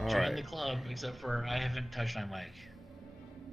All Join right. the club, except for I haven't touched my mic.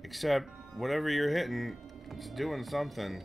Except whatever you're hitting, it's doing something.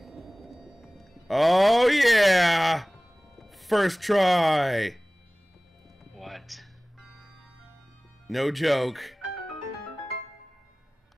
Oh yeah! First try. What? No joke.